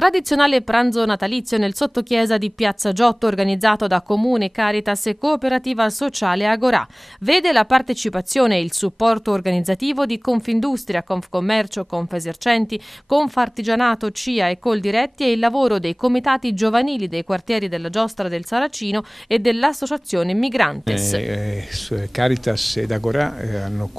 Tradizionale pranzo natalizio nel sottochiesa di Piazza Giotto organizzato da Comune Caritas e Cooperativa Sociale Agorà. Vede la partecipazione e il supporto organizzativo di Confindustria, Confcommercio, Confesercenti, Confartigianato, CIA e Coldiretti e il lavoro dei comitati giovanili dei quartieri della Giostra del Saracino e dell'Associazione Migrantes. Eh, eh, Caritas ed Agorà eh, hanno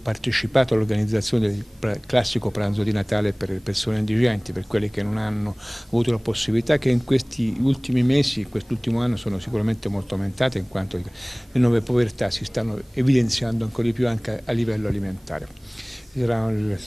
partecipato all'organizzazione del classico pranzo di Natale per le persone indigenti, per quelli che non hanno avuto la possibilità che in questi ultimi mesi, quest'ultimo anno sono sicuramente molto aumentate in quanto le nuove povertà si stanno evidenziando ancora di più anche a livello alimentare era il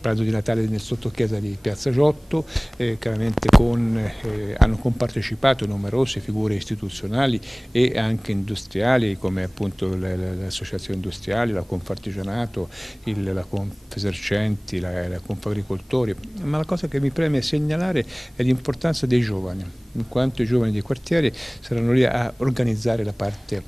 pranzo di Natale nel sottochiesa di Piazza Giotto, eh, chiaramente con, eh, hanno compartecipato numerose figure istituzionali e anche industriali come appunto l'associazione industriali, la Confartigianato, il, la Confesercenti, la, la Confagricoltori, ma la cosa che mi preme segnalare è l'importanza dei giovani in quanto i giovani dei quartieri saranno lì a organizzare la parte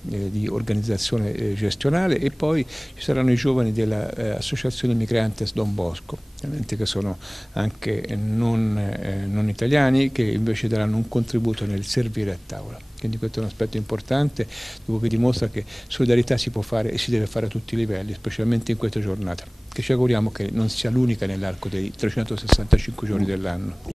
eh, di organizzazione eh, gestionale e poi ci saranno i giovani dell'Associazione eh, Migrantes Don Bosco, che sono anche non, eh, non italiani, che invece daranno un contributo nel servire a tavola. Quindi questo è un aspetto importante che dimostra che solidarietà si può fare e si deve fare a tutti i livelli, specialmente in questa giornata, che ci auguriamo che non sia l'unica nell'arco dei 365 giorni dell'anno.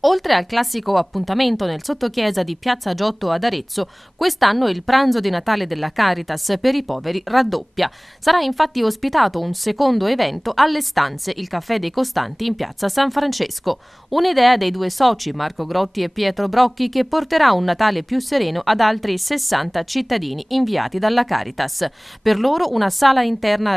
Oltre al classico appuntamento nel sottochiesa di Piazza Giotto ad Arezzo, quest'anno il pranzo di Natale della Caritas per i poveri raddoppia. Sarà infatti ospitato un secondo evento alle stanze, il Caffè dei Costanti in Piazza San Francesco. Un'idea dei due soci, Marco Grotti e Pietro Brocchi, che porterà un Natale più sereno ad altri 60 cittadini inviati dalla Caritas. Per loro una sala interna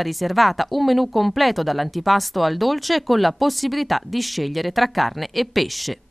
riservata, un menù completo dall'antipasto al dolce con la possibilità di scegliere tra carne e pesce.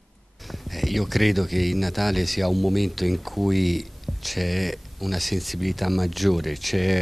Eh, io credo che il Natale sia un momento in cui c'è una sensibilità maggiore,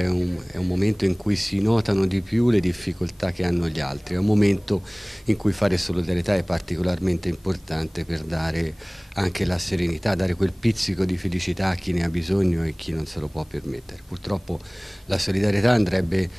un, è un momento in cui si notano di più le difficoltà che hanno gli altri, è un momento in cui fare solidarietà è particolarmente importante per dare anche la serenità, dare quel pizzico di felicità a chi ne ha bisogno e chi non se lo può permettere. Purtroppo la solidarietà andrebbe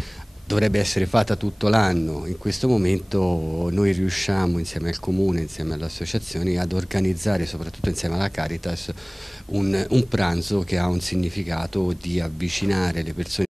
dovrebbe essere fatta tutto l'anno. In questo momento noi riusciamo insieme al Comune, insieme alle associazioni ad organizzare, soprattutto insieme alla Caritas, un, un pranzo che ha un significato di avvicinare le persone